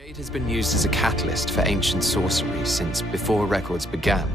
Jade has been used as a catalyst for ancient sorcery since before records began.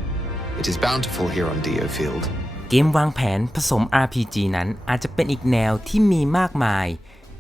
It is bountiful here on Dio Field. เกมวางแผนผสม RPG นั้นอาจจะเป็นอีกแนวที่มีมากมาย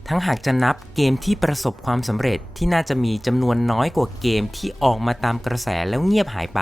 ทั้งหากจะนับเกมที่ประสบความสำเร็จที่น่าจะมีจำนวนน้อยกว่าเกมที่ออกมาตามกระแสแล้วเงียบหายไป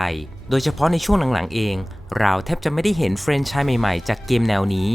โดยเฉพาะในช่วงหลังๆเอง เราแทบจะไม่ได้เห็นเฟรนไชส์ใหม่ๆ จากเกมแนวนี้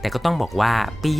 แต่ก็ต้องบอกว่าปี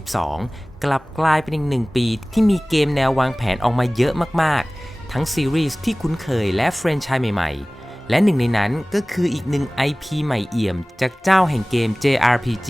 2022 กลับกลายเป็นอีกหนึ่งปีที่มีเกมแนววางแผนออกมาเยอะมากๆ ทั้งซีรีส์ที่คุ้นเคยและเฟรนไชส์ใหม่ๆและหนึ่งในนั้นก็คืออีกหนึ่ง IP ใหม่เอี่ยม จากเจ้าแห่งเกม JRPG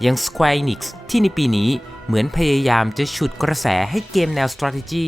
อย่าง Square Enix ที่ในปีนี้ เหมือนพยายามจะฉุดกระแสให้เกมแนว strategy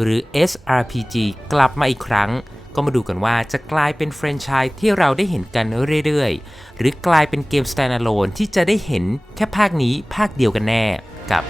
หรือ SRPG กลับมาอีกครั้ง ก็มาดูกันว่าจะกลายเป็นแฟรนไชส์ที่เราได้เห็นกันเรื่อยๆ หรือกลายเป็นเกม standalone ที่จะได้เห็นแค่ภาคนี้ภาคเดียวกันแน่กับ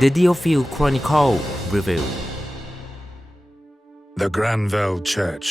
The Diofield Chronicle Review The Granville Church.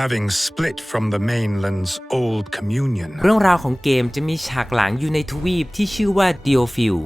Having split from the mainland's old communion, เรื่องราวของเกมจะมีฉากหลังอยู่ในทวีปที่ชื่อว่า d i o f i l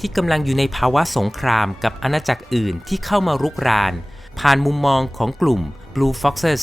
ที่กำลังอยู่ในภาวะสงครามกับอาณาจักรอื่นที่เข้ามารุกราน ผ่านมุมมองของกลุ่ม Blue Foxes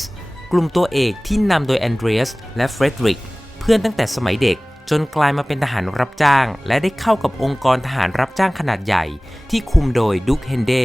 กลุ่มตัวเอกที่นำโดยแอนเดรียสและเฟรดริก เพื่อนตั้งแต่สมัยเด็กจนกลายมาเป็นทหารรับจ้าง และได้เข้ากับองค์กรทหารรับจ้างขนาดใหญ่ ที่คุมโดยดุกเฮนเด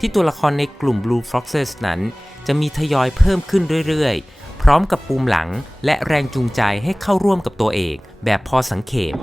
ที่ตัวละครในกลุ่ม Blue Foxes นั้น จะมีทยอยเพิ่มขึ้นเรื่อยๆ พร้อมกับปูมหลังและแรงจูงใจให้เข้าร่วมกับตัวเอก แบบพอสังเขป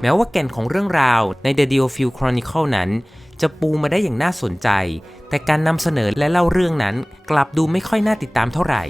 แม้ว่าแก่นของเรื่องราวใน The Diofield Chronicle นั้น จะปูมาได้อย่างน่าสนใจ แต่การนำเสนอและเล่าเรื่องนั้น กลับดูไม่ค่อยน่าติดตามเท่าไหร่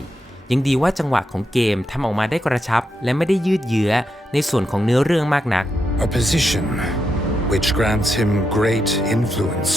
ยังดีว่าจังหวะของเกมทำออกมาได้กระชับ และไม่ได้ยืดเยื้อในส่วนของเนื้อเรื่องมากนัก a position which grants him great influence.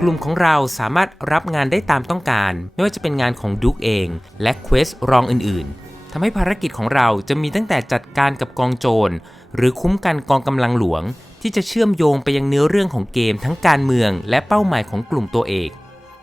กลุ่มของเราสามารถรับงานได้ตามต้องการ ไม่ว่าจะเป็นงานของดุกเอง และเควสรองอื่นๆทำให้ภารกิจของเราจะมีตั้งแต่จัดการกับกองโจร หรือคุ้มกันกองกำลังหลวง ที่จะเชื่อมโยงไปยังเนื้อเรื่องของเกมทั้งการเมือง และเป้าหมายของกลุ่มตัวเอก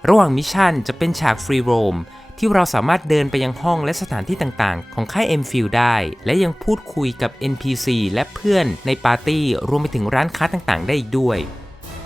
ระหว่างมิชชั่นจะเป็นฉากฟรีโรม ที่เราสามารถเดินไปยังห้องและสถานที่ต่างๆ ของค่าย m f i e l ได้ และยังพูดคุยกับ NPC และเพื่อนในปาร์ตี้ รวมไปถึงร้านค้าต่างๆ ได้อีกด้วย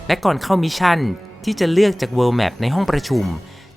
และก่อนเข้ามิชชั่นที่จะเลือกจาก World Map ในห้องประชุม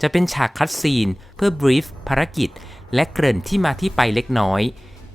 จะเป็นฉากคัดซีน เพื่อบรีฟภารกิจ และเกริ่นที่มาที่ไปเล็กน้อย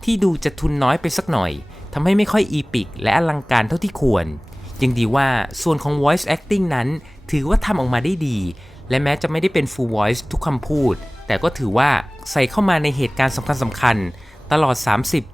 ที่ดูจะทุนน้อยไปสักหน่อยทำให้ไม่ค่อยอีปิกและอลังการเท่าที่ควรยังดีว่าส่วนของ voice acting นั้น ถือว่าทำออกมาได้ดี และแม้จะไม่ได้เป็น full voice ทุกคำพูด แต่ก็ถือว่าใส่เข้ามาในเหตุการณ์สำคัญสำคัญๆตลอด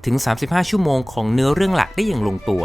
30-35 ชั่วโมงของเนื้อเรื่องหลักได้อย่างลงตัว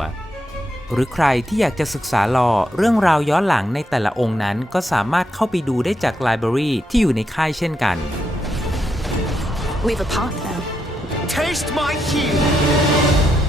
หรือใครที่อยากจะศึกษารอเรื่องราวย้อนหลังในแต่ละองค์นั้น ก็สามารถเข้าไปดูได้จากไลบรารีที่อยู่ในค่ายเช่นกัน We've a path now. Taste my heel!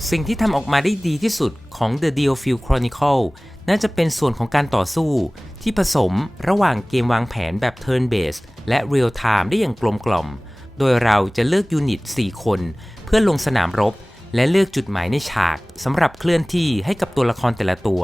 สิ่งที่ทำออกมาได้ดีที่สุดของ The Diofield Chronicle น่าจะเป็นส่วนของการต่อสู้ ที่ผสมระหว่างเกมวางแผนแบบ Turn Based และ Real Time ได้อย่างกลมกล่อม โดยเราจะเลือกยูนิต 4 คน เพื่อลงสนามรบ และเลือกจุดหมายในฉากสำหรับเคลื่อนที่ให้กับตัวละครแต่ละตัว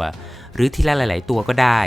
หรือทีละหลาย ๆ ตัวก็ได้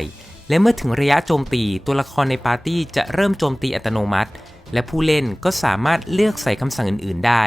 และเมื่อถึงระยะโจมตีตัวละครในปาร์ตี้จะเริ่มโจมตีอัตโนมัติ และผู้เล่นก็สามารถเลือกใส่คำสั่งอื่น ๆ ได้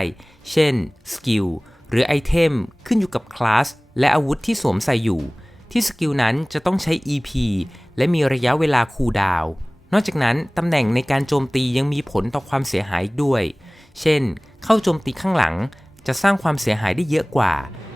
เช่นสกิล หรือไอเทมขึ้นอยู่กับคลาสและอาวุธที่สวมใส่อยู่ ที่สกิลนั้นจะต้องใช้ EP และมีระยะเวลาคูลดาวน์นอกจากนั้น ตำแหน่งในการโจมตียังมีผลต่อความเสียหายด้วย เช่น เข้าโจมตีข้างหลัง จะสร้างความเสียหายได้เยอะกว่า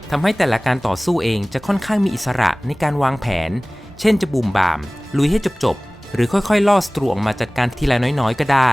ทำให้แต่ละการต่อสู้เองจะค่อนข้างมีอิสระในการวางแผน เช่นจะบุ่มบาม ลุยให้จบๆหรือค่อยๆล่อสตรูออกมาจัดการทีละน้อยๆ ก็ได้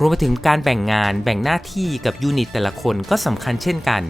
รวมไปถึงการแบ่งงานแบ่งหน้าที่กับยูนิตแต่ละคนก็สำคัญเช่นกัน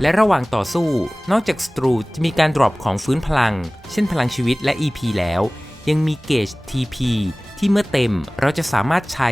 และระหว่างต่อสู้ นอกจากสตรูจะมีการดรอปของฟื้นพลัง เช่นพลังชีวิตและ EP แล้ว ยังมีเกจ TP ที่เมื่อเต็มเราจะสามารถใช้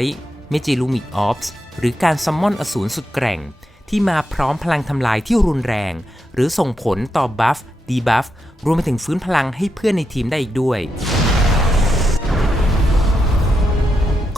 m a g i l u m i c Ops หรือการซัมมอนอสูรสุดแกร่ง ที่มาพร้อมพลังทำลายที่รุนแรง หรือส่งผลต่อบัฟดีบัฟรวมไปถึงฟื้นพลังให้เพื่อนในทีมได้อีกด้วย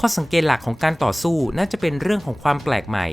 ข้อสังเกตหลักของการต่อสู้น่าจะเป็นเรื่องของความแปลกใหม่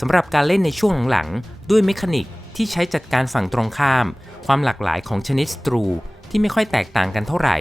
สำหรับการเล่นในช่วงหลังๆ ด้วยเมคานิกที่ใช้จัดการฝั่งตรงข้าม ความหลากหลายของชนิดสตรู ที่ไม่ค่อยแตกต่างกันเท่าไหร่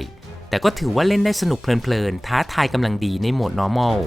แต่ก็ถือว่าเล่นได้สนุกเพลินๆ ท้าทายกำลังดีในโหมด normal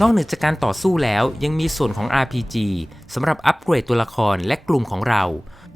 นอกเหนือจากการต่อสู้แล้วยังมีส่วนของ RPG สำหรับอัปเกรดตัวละครและกลุ่มของเรา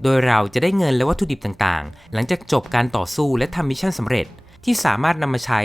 โดยเราจะได้เงินและวัตถุดิบต่างๆ หลังจากจบการต่อสู้และทำมิชชั่นสำเร็จ ที่สามารถนำมาใช้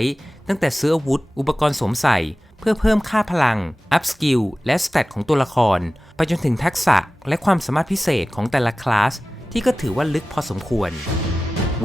ตั้งแต่ซื้ออาวุธ อุปกรณ์สวมใส่ เพื่อเพิ่มค่าพลัง อัพสกิล และสเตตของตัวละคร ไปจนถึงทักษะและความสามารถพิเศษของแต่ละคลาส ที่ก็ถือว่าลึกพอสมควร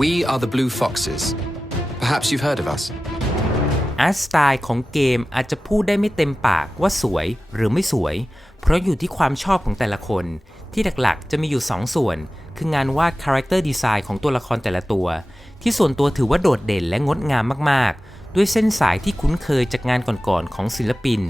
We are the Blue Foxes. Perhaps you've heard of us. อาร์ตสไตล์ของเกมอาจจะพูดได้ไม่เต็มปากว่าสวยหรือไม่สวย เพราะอยู่ที่ความชอบของแต่ละคน ที่หลักๆ จะมีอยู่ 2 ส่วน คืองานวาดคาแรคเตอร์ดีไซน์ของตัวละครแต่ละตัว ที่ส่วนตัวถือว่าโดดเด่นและงดงามมากๆ ด้วยเส้นสายที่คุ้นเคยจากงานก่อนๆของศิลปิน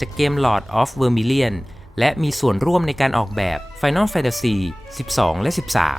จากเกม Lord of Vermilion และมีส่วนร่วมในการออกแบบ Final Fantasy 12 และ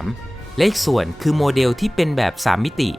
13 และอีกส่วนคือโมเดลที่เป็นแบบ 3 มิติ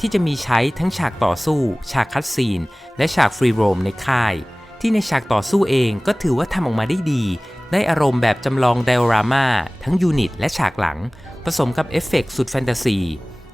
ที่จะมีใช้ทั้งฉากต่อสู้ ฉากคัดซีน และฉากฟรีโรมในค่าย ที่ในฉากต่อสู้เองก็ถือว่าทำออกมาได้ดี ได้อารมณ์แบบจำลองไดโอรามาทั้งยูนิตและฉากหลัง ผสมกับเอฟเฟกต์สุดแฟนตาซี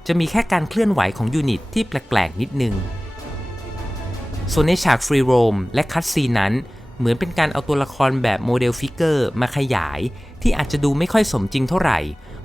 จะมีแค่การเคลื่อนไหวของยูนิตที่แปลกๆนิดนึง ส่วนในฉากฟรีโรมและคัดซีนนั้น เหมือนเป็นการเอาตัวละครแบบโมเดลฟิกเกอร์มาขยาย ที่อาจจะดูไม่ค่อยสมจริงเท่าไหร่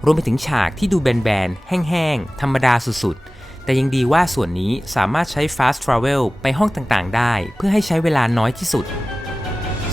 รวมไปถึงฉากที่ดูแบนๆ แห้งๆ ธรรมดาสุดๆ แต่ยังดีว่าส่วนนี้สามารถใช้ Fast Travel ไปห้องต่างๆ ได้ เพื่อให้ใช้เวลาน้อยที่สุด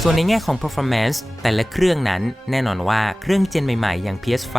ส่วนในแง่ของ performance แต่ละเครื่องนั้นแน่นอนว่าเครื่องเจนใหม่ๆ อย่าง PS5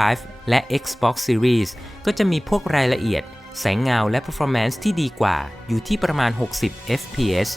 และ Xbox Series ก็จะมีพวกรายละเอียด แสงเงาและ performance ที่ดีกว่าอยู่ที่ประมาณ 60 fps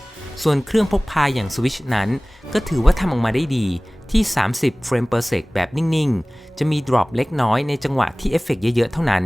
ส่วนเครื่องพกพาอย่าง Switch นั้น ก็ถือว่าทำออกมาได้ดีที่ 30 frame per sec แบบนิ่ง ๆ จะมี drop เล็กน้อยในจังหวะที่เอฟเฟกต์เยอะ ๆ เท่านั้น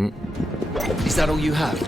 Is that all you have?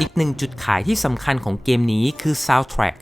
อีกหนึ่งจุดขายที่สำคัญของเกมนี้คือ Soundtrack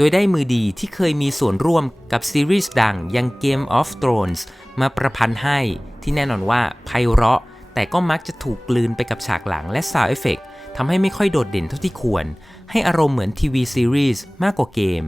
โดยได้มือดีที่เคยมีส่วนร่วมกับซีรีส์ดังอย่าง Game of Thrones มาประพันธ์ให้ที่แน่นอนว่าไพเราะ แต่ก็มักจะถูกกลืนไปกับฉากหลังและ Sound Effect ทำให้ไม่ค่อยโดดเด่นเท่าที่ควร ให้อารมณ์เหมือนทีวีซีรีส์มากกว่าเกม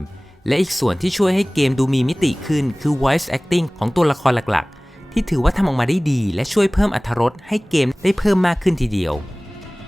และอีกส่วนที่ช่วยให้เกมดูมีมิติขึ้นคือ Voice Acting ของตัวละครหลักๆ ที่ถือว่าทำออกมาได้ดี และช่วยเพิ่มอรรถรสให้เกมได้เพิ่มมากขึ้นทีเดียว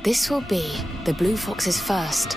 This will be the Blue Fox's first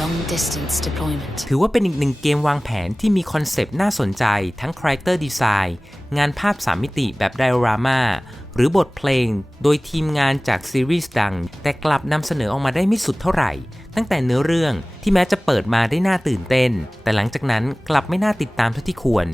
long distance deployment. ถือว่าเป็นอีกหนึ่งเกมวางแผนที่มีคอนเซปต์น่าสนใจทั้งคาแรคเตอร์ดีไซน์งานภาพ3มิติแบบไดโอรามาหรือบทเพลงโดยทีมงานจากซีรีส์ดัง แต่กลับนำเสนอออกมาได้ไม่สุดเท่าไหร่ ตั้งแต่เนื้อเรื่องที่แม้จะเปิดมาได้น่าตื่นเต้น แต่หลังจากนั้นกลับไม่น่าติดตามเท่าที่ควร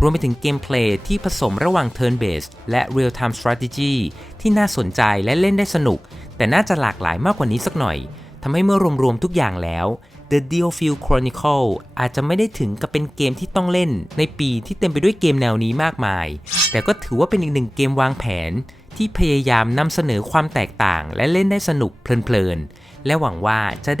รวมไปถึงเกมเพลย์ที่ผสมระหว่าง Turn Based และ Real Time Strategy ที่น่าสนใจและเล่นได้สนุก แต่น่าจะหลากหลายมากกว่านี้สักหน่อย ทำให้เมื่อรวมๆทุกอย่างแล้ว The Diofield Chronicle อาจจะไม่ได้ถึงกับเป็นเกมที่ต้องเล่นในปีที่เต็มไปด้วยเกมแนวนี้มากมาย แต่ก็ถือว่าเป็นอีกหนึ่งเกมวางแผน ที่พยายามนำเสนอความแตกต่าง และเล่นได้สนุกเพลินๆ และหวังว่าจะไ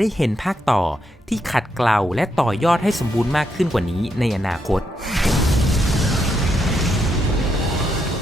ด้เห็นภาคต่อที่ขัดเกลาและต่อยอดให้สมบูรณ์มากขึ้นกว่านี้ในอนาคต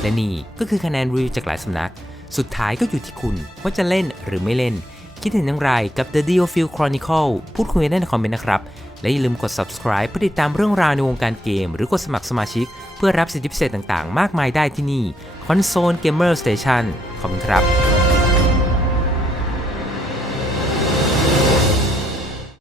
และนี่ก็คือคะแนนรีวิวจากหลายสำนัก สุดท้ายก็อยู่ที่คุณว่าจะเล่นหรือไม่เล่น คิดเห็นอย่างไรกับ The Diofield Chronicle พูดคุยได้ในคอมเมนต์นะครับ และอย่าลืมกด subscribe เพื่อติดตามเรื่องราวในวงการเกม หรือกดสมัครสมาชิก เพื่อรับสิทธิพิเศษต่างๆ มากมายได้ที่นี่ Console Gamer Station ขอบคุณครับ